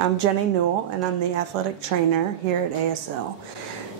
I'm Jenny Newell, and I'm the athletic trainer here at ASL.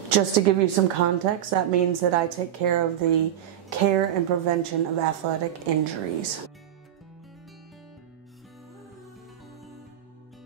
Just to give you some context, that means that I take care of the care and prevention of athletic injuries.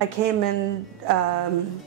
I came in um,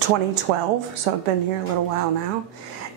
2012, so I've been here a little while now.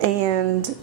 And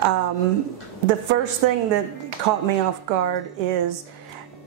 um, the first thing that caught me off guard is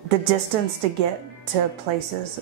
the distance to get to places,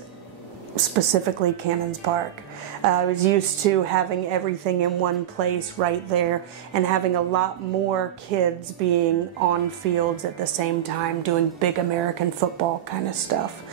specifically Canons Park. Uh, I was used to having everything in one place right there and having a lot more kids being on fields at the same time doing big American football kind of stuff.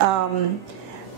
Um,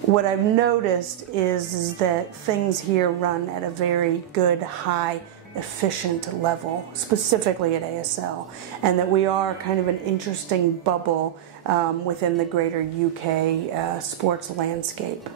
what I've noticed is, is that things here run at a very good, high, efficient level, specifically at ASL, and that we are kind of an interesting bubble um, within the greater UK uh, sports landscape.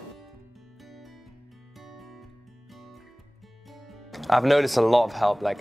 I've noticed a lot of help. Like,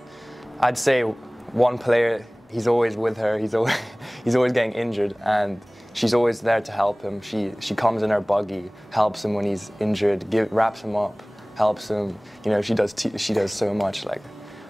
I'd say one player, he's always with her. He's always he's always getting injured, and she's always there to help him. She she comes in her buggy, helps him when he's injured, give, wraps him up, helps him. You know, she does she does so much. Like,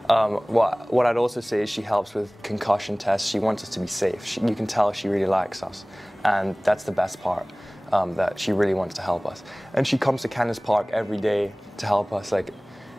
um, what what I'd also say is she helps with concussion tests. She wants us to be safe. She, you can tell she really likes us, and that's the best part. Um, that she really wants to help us, and she comes to Canons Park every day to help us. Like,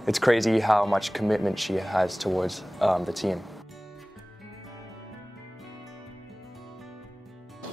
it's crazy how much commitment she has towards um, the team.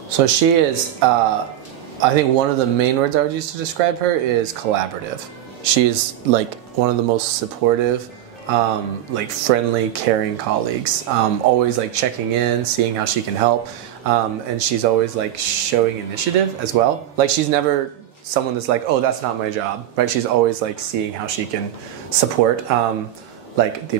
So she is, uh, I think one of the main words I would use to describe her is collaborative. She is like one of the most supportive, um, like friendly, caring colleagues. Um, always like checking in, seeing how she can help. Um, and she's always like showing initiative as well. Like she's never someone that's like, oh, that's not my job, right? She's always like seeing how she can support um, like the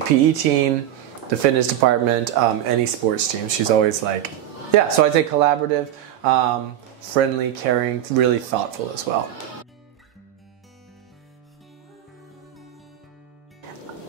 PE team, the fitness department, um, any sports team. She's always like, yeah. So I'd say collaborative, um, friendly, caring, really thoughtful as well.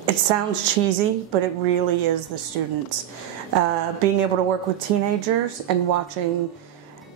It sounds cheesy, but it really is the students. Uh, being able to work with teenagers and watching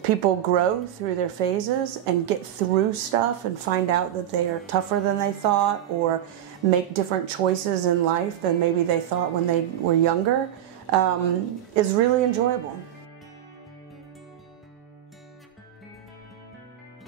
people grow through their phases and get through stuff and find out that they are tougher than they thought or make different choices in life than maybe they thought when they were younger um, is really enjoyable.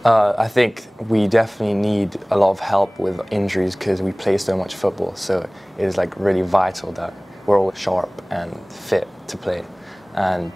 Uh, I think we definitely need a lot of help with injuries because we play so much football. So it is like really vital that we're all sharp and fit to play. And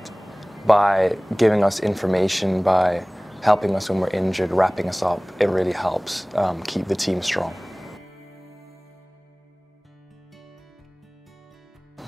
by giving us information, by helping us when we're injured, wrapping us up, it really helps um, keep the team strong.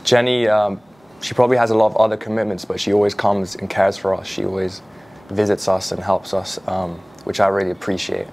Jenny, um, she probably has a lot of other commitments, but she always comes and cares for us. She always visits us and helps us, um, which I really appreciate.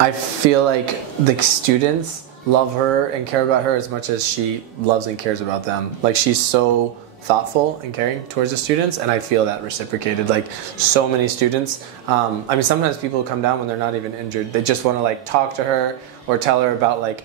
I feel like the students love her and care about her as much as she loves and cares about them. Like she's so thoughtful and caring towards the students, and I feel that reciprocated. Like so many students. Um, I mean, sometimes people come down when they're not even injured. They just want to like talk to her or tell her about like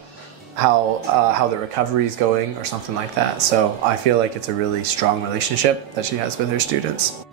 how uh, how the recovery is going or something like that. So I feel like it's a really strong relationship that she has with her students.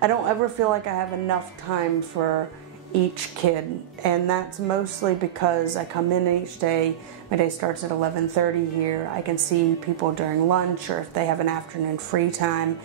I don't ever feel like I have enough time for each kid and that's mostly because I come in each day my day starts at 11:30 here I can see people during lunch or if they have an afternoon free time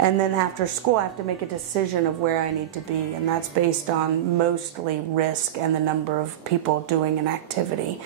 and then after school I have to make a decision of where I need to be and that's based on mostly risk and the number of people doing an activity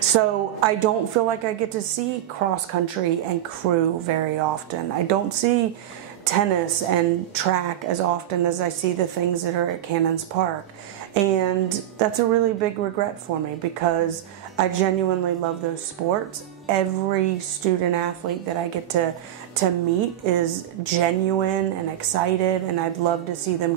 so I don't feel like I get to see cross country and crew very often I don't see tennis and track as often as I see the things that are at Canons Park. And that's a really big regret for me because I genuinely love those sports. Every student athlete that I get to to meet is genuine and excited and I'd love to see them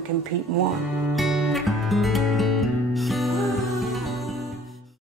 compete more.